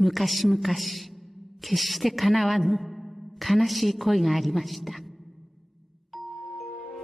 昔々決して叶わぬ悲しい恋がありました。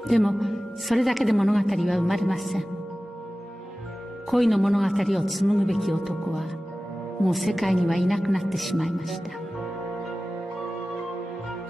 でもそれだけで物語は生まれません。恋の物語を紡ぐべき男はもう世界にはいなくなってしまいました。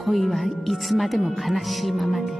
恋はいつまでも悲しいままで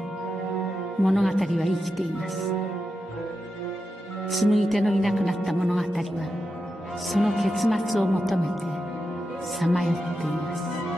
物語は生きています。紡ぎ手のいなくなった物語はその結末を求めて samael rutinas.